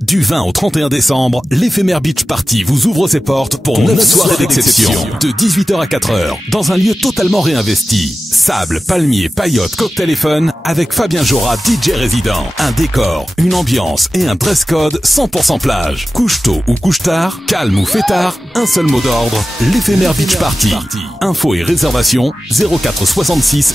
Du 20 au 31 décembre, l'éphémère Beach Party vous ouvre ses portes pour 9 soirées d'exception. De 18h à 4h, dans un lieu totalement réinvesti. Sable, palmier, paillote, cocktail et fun, avec Fabien Jora, DJ résident. Un décor, une ambiance et un dress code 100% plage. Couche tôt ou couche tard, calme ou fêtard, un seul mot d'ordre, l'éphémère Beach Party. Infos et réservations 04 66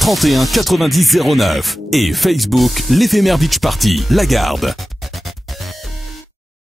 31 90 09. Et Facebook, l'éphémère Beach Party, la garde.